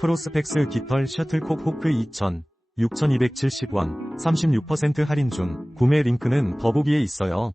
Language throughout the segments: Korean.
프로스펙스 깃털 셔틀콕 호크 2000 6270원 36% 할인 중 구매 링크는 더보기에 있어요.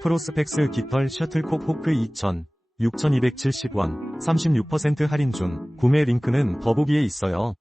프로스펙스 깃털 셔틀콕 호크 2000 6270원 36% 할인 중 구매 링크는 더보기에 있어요.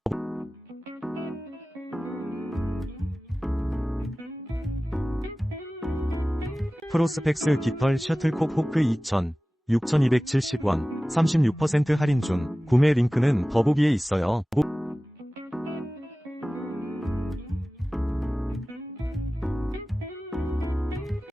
프로스펙스 깃털 셔틀콕 호크 2000 6270원 36% 할인 중 구매 링크는 더보기에 있어요.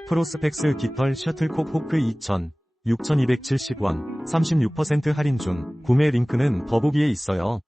프로스펙스 깃털 셔틀콕 호크 2000 6270원 36% 할인 중 구매 링크는 더보기에 있어요.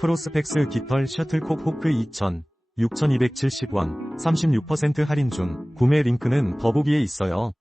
프로스펙스 깃털 셔틀콕 호크 2000 6270원 36% 할인 중 구매 링크는 더보기에 있어요.